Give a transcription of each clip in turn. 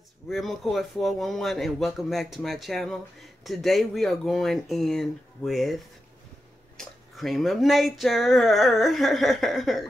guys, Real McCoy 411 and welcome back to my channel. Today we are going in with Cream of Nature.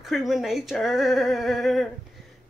Cream of Nature.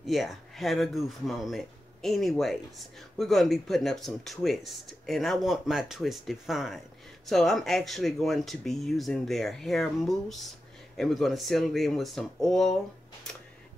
Yeah, had a goof moment. Anyways, we're going to be putting up some twist and I want my twist defined. So I'm actually going to be using their hair mousse and we're going to seal it in with some oil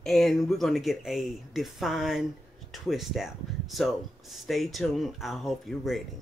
and we're going to get a defined twist out. So stay tuned. I hope you're ready.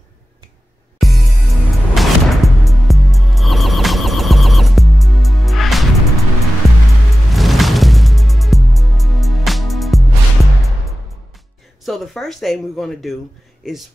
So the first thing we're going to do is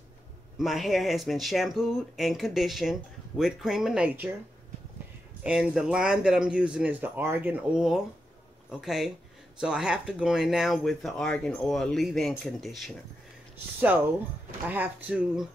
my hair has been shampooed and conditioned with Cream of Nature. And the line that I'm using is the Argan Oil. Okay. So I have to go in now with the Argan Oil leave-in conditioner. So I have to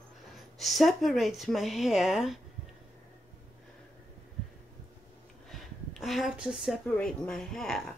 separate my hair. I have to separate my hair.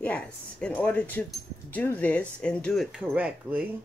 Yes, in order to do this and do it correctly,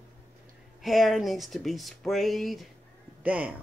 hair needs to be sprayed down.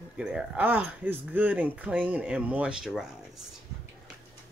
Look at there. Ah, it's good and clean and moisturized.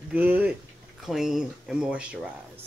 Good clean, and moisturize.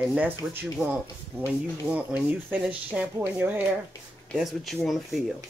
And that's what you want when you want when you finish shampooing your hair. That's what you want to feel.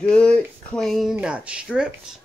Good, clean, not stripped,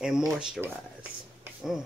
and moisturized. Mm.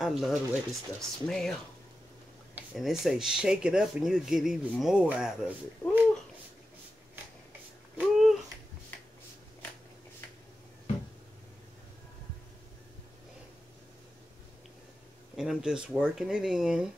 I love the way this stuff smell. And they say shake it up and you get even more out of it. Ooh. Just working it in.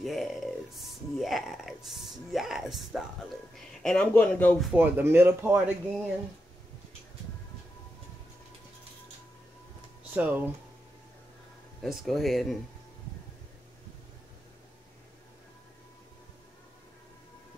Yes, yes, yes, darling. And I'm going to go for the middle part again. So, let's go ahead and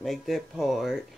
make that part.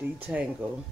Detangle.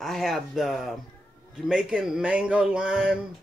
I have the Jamaican mango lime.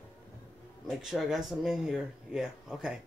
Make sure I got some in here. Yeah, okay.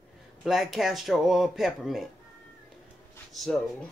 Black castor oil peppermint. So,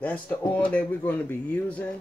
that's the oil that we're going to be using.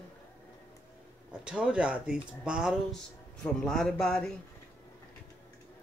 I told y'all these bottles from Lottabody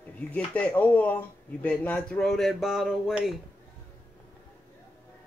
if you get that oil, you better not throw that bottle away.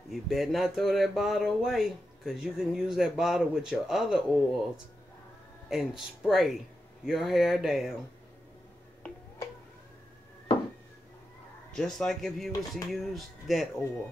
You better not throw that bottle away because you can use that bottle with your other oils and spray your hair down. Just like if you was to use that oil.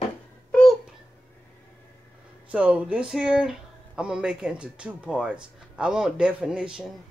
Boop. So this here, I'm going to make into two parts. I want definition.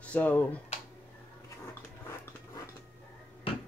So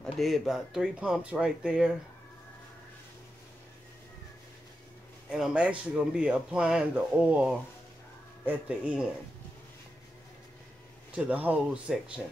I did about three pumps right there. And I'm actually going to be applying the oil at the end to the whole section.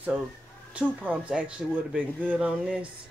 So two pumps actually would have been good on this.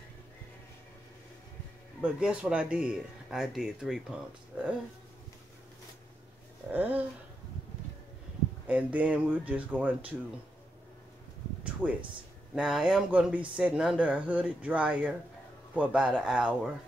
But guess what I did? I did three pumps. Uh, uh, and then we're just going to twist. Now I am going to be sitting under a hooded dryer for about an hour.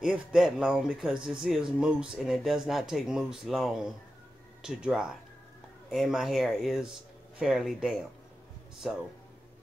If that long because this is mousse and it does not take mousse long to dry. And my hair is fairly damp. So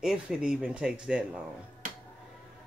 if it even takes that long.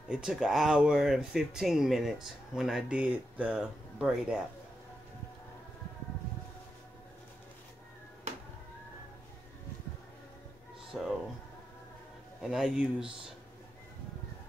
It took an hour and 15 minutes when I did the braid out. So, and I use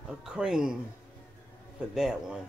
a cream for that one.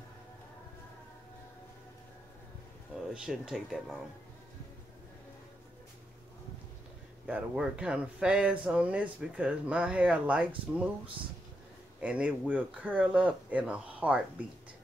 So it shouldn't take that long. Gotta work kind of fast on this because my hair likes mousse and it will curl up in a heartbeat.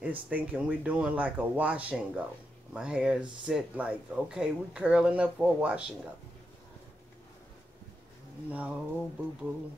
It's thinking we're doing like a wash and go. My hair is set like, okay, we curling up for a wash and go. No, boo-boo.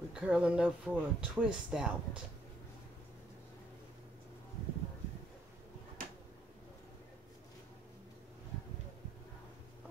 We're curling up for a twist out.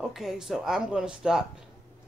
Okay, so I'm going to stop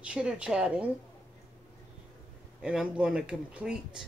chitter chatting and I'm going to complete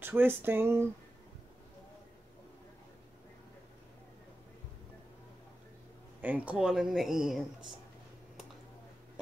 twisting and coiling the ends.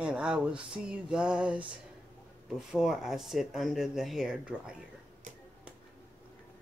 And I will see you guys before I sit under the hair dryer.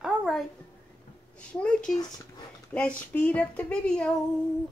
All right, smoochies, let's speed up the video.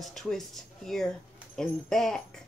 My twist here and back.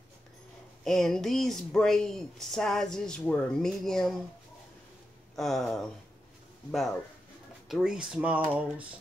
And these braid sizes were medium, uh, about three smalls,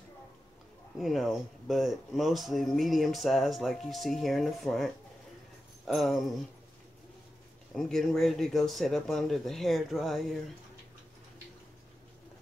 you know, but mostly medium size like you see here in the front. Um, I'm getting ready to go set up under the hair dryer.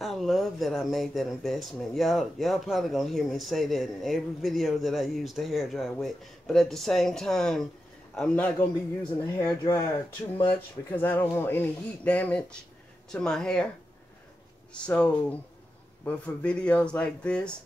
I love that I made that investment. Y'all y'all probably gonna hear me say that in every video that I use the hair dryer with. But at the same time, I'm not gonna be using the hair dryer too much because I don't want any heat damage to my hair. So, but for videos like this,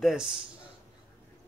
that's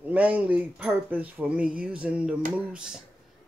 mainly purpose for me using the mousse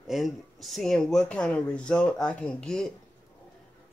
and seeing what kind of result I can get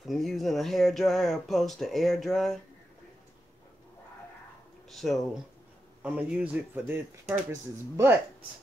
from using a hair dryer opposed to air dry. So I'm gonna use it for this purposes, but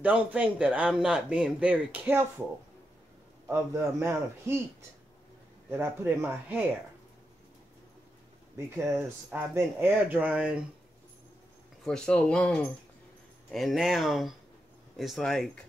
don't think that I'm not being very careful of the amount of heat that I put in my hair because I've been air drying for so long and now it's like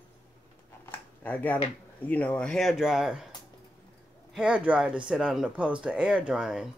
I got a you know a hair dryer hair dryer to sit on opposed to air drying.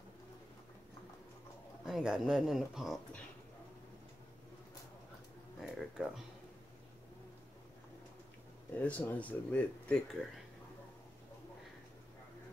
I ain't got nothing in the pump. There we go. This one's a bit thicker.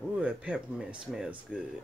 Ooh, that peppermint smells good.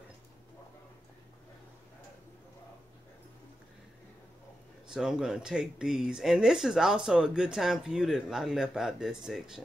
So I'm going to take these. And this is also a good time for you to, I left out this section.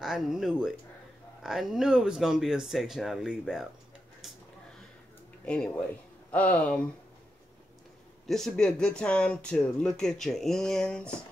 I knew it. I knew it was gonna be a section I leave out. Anyway, um, this would be a good time to look at your ends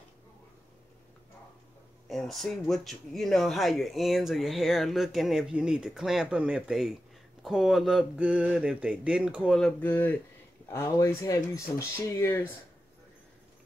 and see what you, you know how your ends of your hair are looking. If you need to clamp them, if they coil up good, if they didn't coil up good. I always have you some shears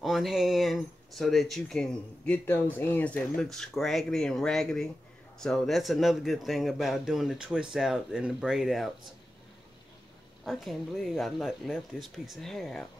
on hand so that you can get those ends that look scraggly and raggedy. So that's another good thing about doing the twist out and the braid outs. I can't believe I left this piece of hair out.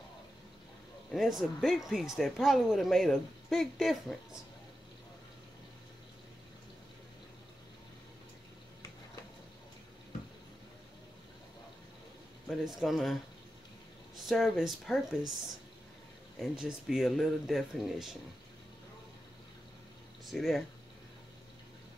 And it's a big piece that probably would have made a big difference. But it's going to serve its purpose and just be a little definition. See there?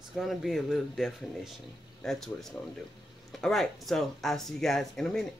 It's going to be a little definition. That's what it's going to do. All right, so I'll see you guys in a minute.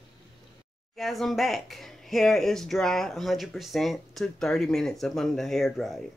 Guys, I'm back. Hair is dry 100%. Took 30 minutes up under the hair dryer.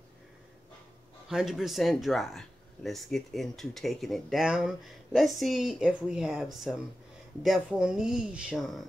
100% dry. Let's get into taking it down. Let's see if we have some definition.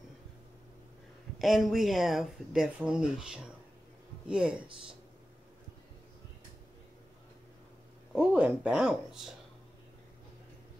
And we have definition. Yes. Oh, and bounce.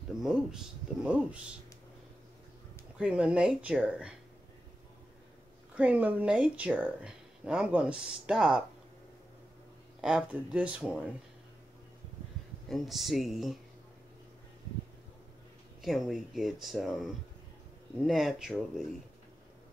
The mousse. The mousse. Cream of nature. Cream of nature. Now I'm going to stop after this one and see can we get some naturally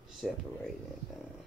separated uh,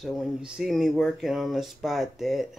So when you see me working on a spot that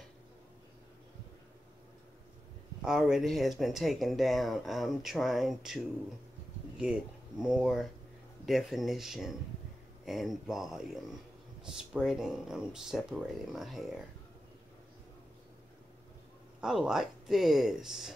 already has been taken down, I'm trying to get more definition and volume. Spreading, I'm separating my hair. I like this.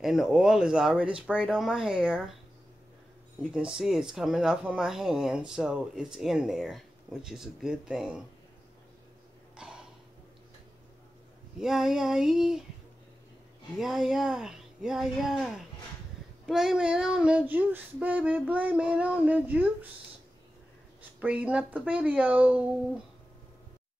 And the oil is already sprayed on my hair. You can see it's coming off on my hand, so it's in there, which is a good thing. Yeah, yeah, yeah. Yeah, yeah, yeah. Blame it on the juice, baby. Blame it on the juice. Speeding up the video.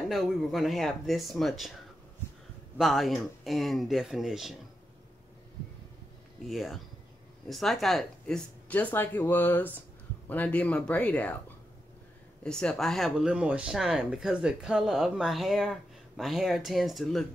Not know we were going to have this much volume and definition. Yeah. It's like I, it's just like it was when I did my braid out. Except I have a little more shine because the color of my hair, my hair tends to look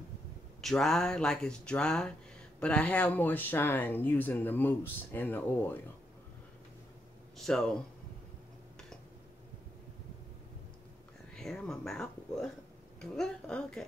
dry, like it's dry. But I have more shine using the mousse and the oil. So hair in my mouth. Okay.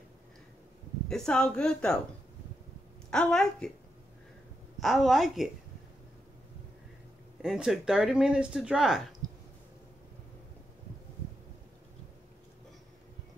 It's all good though. I like it. I like it. And it took 30 minutes to dry.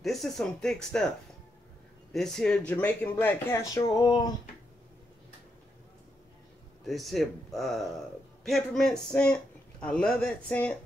This is some thick stuff. This here Jamaican black castor oil. This here uh, peppermint scent. I love that scent.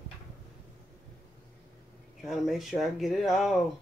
Trying to make sure I get it all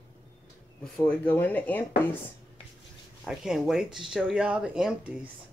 before it go into empties. I can't wait to show y'all the empties.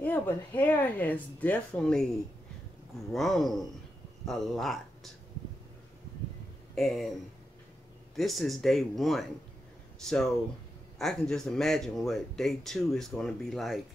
Yeah, but hair has definitely grown a lot. And this is day one. So I can just imagine what day two is going to be like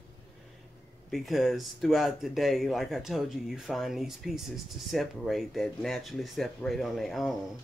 because throughout the day, like I told you, you find these pieces to separate that naturally separate on their own.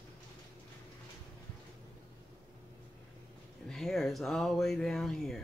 And hair is all the way down here.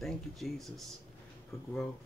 Thank you, Jesus, for growth.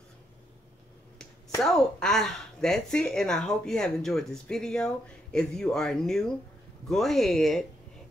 So, I that's it, and I hope you have enjoyed this video. If you are new, go ahead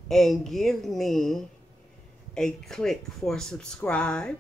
and give me a click for subscribe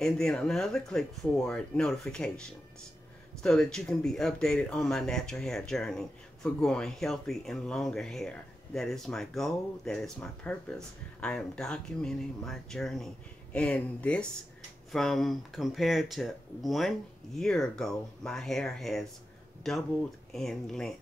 and then another click for notifications so that you can be updated on my natural hair journey for growing healthy and longer hair. That is my goal. That is my purpose. I am documenting my journey. And this, from compared to one year ago, my hair has doubled in length.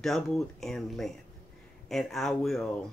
Doubled in length. And I will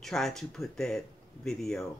try to put that video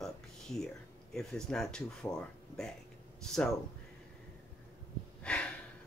up here if it's not too far back. So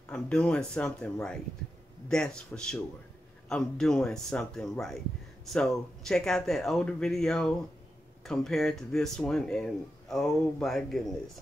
I'm doing something right. That's for sure. I'm doing something right. So check out that older video compared to this one and oh my goodness.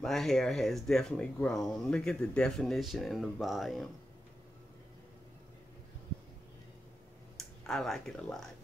My hair has definitely grown. Look at the definition and the volume. I like it a lot.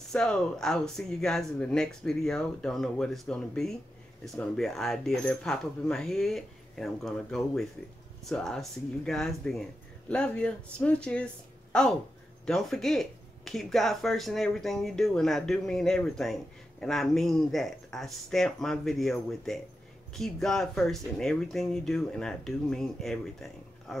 So I will see you guys in the next video. Don't know what it's going to be. It's going to be an idea that pop up in my head, and I'm going to go with it. So I'll see you guys then. Love you. Smooches. Oh, don't forget, keep God first in everything you do, and I do mean everything. And I mean that. I stamp my video with that. Keep God first in everything you do, and I do mean everything. All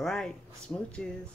right, smooches.